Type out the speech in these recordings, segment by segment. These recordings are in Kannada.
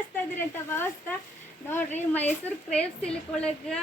ಆರಾಮದಿರಿ ಅಂತ ಭಾವಿಸ್ತಾ. ನೋಡ್ರಿ, ಮೈಸೂರು ಕ್ರೇಪ್ ಸಿಲ್ಕ್ ಒಳಗೆ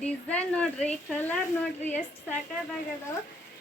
ಡಿಸೈನ್ ನೋಡ್ರಿ ಕಲರ್ ನೋಡ್ರಿ, ಎಷ್ಟು ಸಾಕಾದಾಗದವು.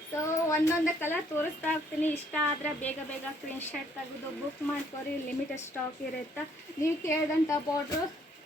ಸೊ ಒಂದೊಂದು ಕಲರ್ ತೋರಿಸ್ತಾ ಹೋಗ್ತೀನಿ. ಇಷ್ಟ ಆದ್ರೆ ಬೇಗ ಬೇಗ ಸ್ಕ್ರೀನ್ ಶಾಟ್ ತೆಗೆದು ಬುಕ್ ಮಾಡ್ಕೊರಿ. ಲಿಮಿಟೆಡ್ ಸ್ಟಾಕ್ ಇರುತ್ತೆ. ನೀವು ಕೇಳಿದಂಥ ಬಾರ್ಡ್ರು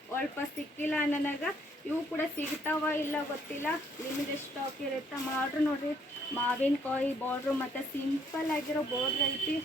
ಸ್ವಲ್ಪ ಸಿಕ್ಕಿಲ್ಲ ನನಗೆ. ಇವು ಕೂಡ ಸಿಗ್ತಾವ ಇಲ್ಲ ಗೊತ್ತಿಲ್ಲ. ಲಿಮಿಟೆಡ್ ಸ್ಟಾಕ್ ಇರುತ್ತೆ. ಮಾಡ್ರು ನೋಡ್ರಿ. ಮಾವಿನಕಾಯಿ ಬಾರ್ಡ್ರು ಮತ್ತು ಸಿಂಪಲ್ ಆಗಿರೋ ಬಾರ್ಡ್ರ್ ಐತಿ.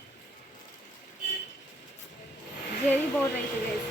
ಜೆರಿ ಬೋರ್ಡ್ ಐತೆ ಗೈಸ್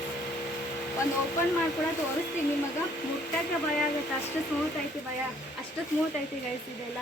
ಒಂದು ಓಪನ್ ಮಾಡಿ ಕೂಡ ತೋರಿಸ್ತೀನಿ ನಿಮಗೆ. ಮುಟ್ಟಕ್ಕೆ ಭಯ ಆಗುತ್ತೆ, ಅಷ್ಟು ಸ್ಮೂತ್ ಐತಿ ಭಯ. ಅಷ್ಟು ಸ್ಮೂತ್ ಐತಿ ಗೈಸ್ ಇದೆಲ್ಲ.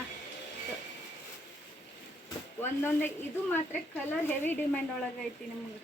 ಒಂದೊಂದೇ, ಇದು ಮಾತ್ರ ಕಲರ್ ಹೆವಿ ಡಿಮ್ಯಾಂಡ್ ಒಳಗೆ ಐತಿ ನಿಮಗೆ.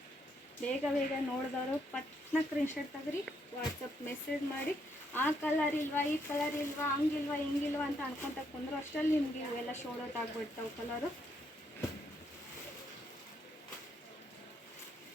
ಬೇಗ ಬೇಗ ನೋಡಿದವರು ಪಟ್ನ ಸ್ಕ್ರೀನ್ಶಾಟ್ ತೆಗ್ರಿ ವಾಟ್ಸಪ್ ಮೆಸೇಜ್ ಮಾಡಿ, ಆ ಕಲರ್ ಇಲ್ವಾ, ಈ ಕಲರ್ ಇಲ್ವಾ, ಹಂಗಿಲ್ವಾ, ಹಿಂಗಿಲ್ವಾ ಅಂತ ಅನ್ಕೊಂತ ಕುಂದ್ರು ಅಷ್ಟರಲ್ಲಿ ನಿಮಗೆ ಇವೆಲ್ಲ ಶೋಡೌಟ್ ಆಗ್ಬಿಡ್ತಾವೆ ಕಲರು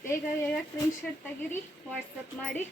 ಬೇಗ ಬೇಗ ಸ್ಕ್ರೀನ್ಶಾಟ್ ತೆಗೀರಿ ವಾಟ್ಸಪ್ ಮಾಡಿ.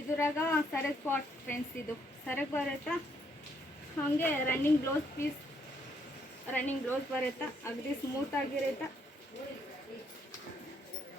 ಇದ್ರಾಗ ಸರಗ್ ಪಾಟ್ ಫ್ರೆಂಡ್ಸ್ ಇದು. ಸರಗ್ ಬರುತ್ತಾ? ಹಾಗೆ running blouse piece running blouse ಬರುತ್ತಾ? ಅಗದಿ ಸ್ಮೂತ್ ಆಗಿರುತ್ತಾ?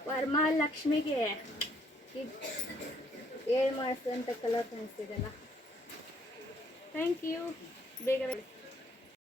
ವರಮಹಾಲಕ್ಷ್ಮಿಗೆ ಏಳು ಮಾಡಿಸುವಂಥ ಕಲರ್ ಫ್ರೆಂಡ್ಸ್ ಇದೆಲ್ಲ ಥ್ಯಾಂಕ್ ಯು ಬೇಗ ಬೇಗ.